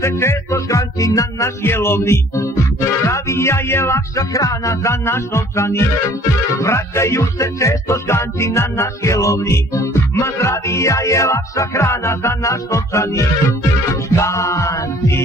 se često zganci na naš jelovnik. Zdravija je lakša hrana za naš novčanik. Vraćaju se često zganci na naš jelovnik. Ma zdravija je lakša hrana za naš novčanik. Zganci,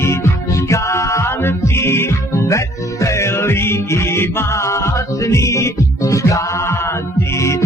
zganci, veseli i masni. Zganci,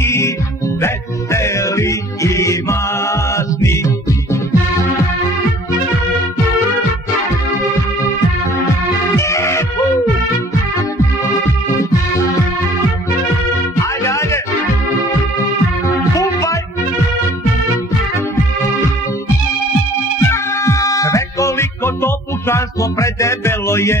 to pučanstvo predebelo je,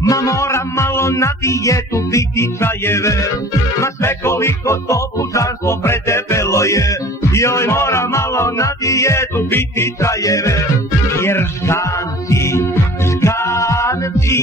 ma mora malo na dijetu biti čajeve. Ma svekoliko to pučanstvo predebelo je, joj mora malo na dijetu biti čajeve. Jer škanci, škanci,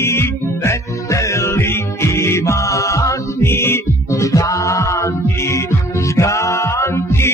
veseli i masni, škanci, škanci,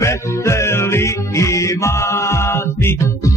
veseli i masni.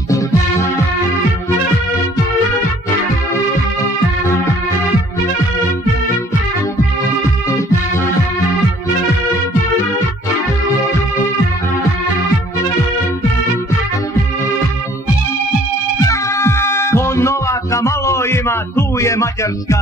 má, tu je Maďarska.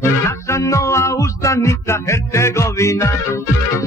Naša nová ústanica Hercegovina.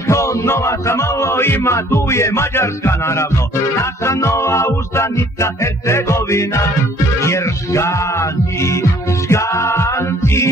To nová sa malo ima, tu je Maďarska naravno. Naša nová ústanica Hercegovina. Jer žganti, žganti,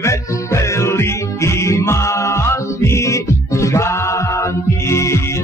veseli i masni. Žganti,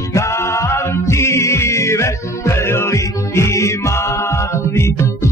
žganti, veseli i masni.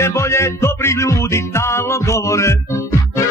Biće bolje, dobri ljudi stalno govore.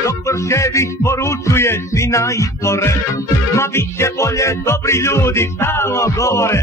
Doktor Šević poručuje svina izbore. Ma biće bolje, dobri ljudi stalno govore.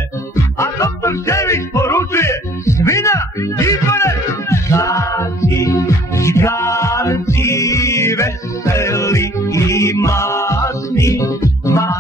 A doktor Šević poručuje svina izbore. Škanci, škanci, veseli i masni. Ma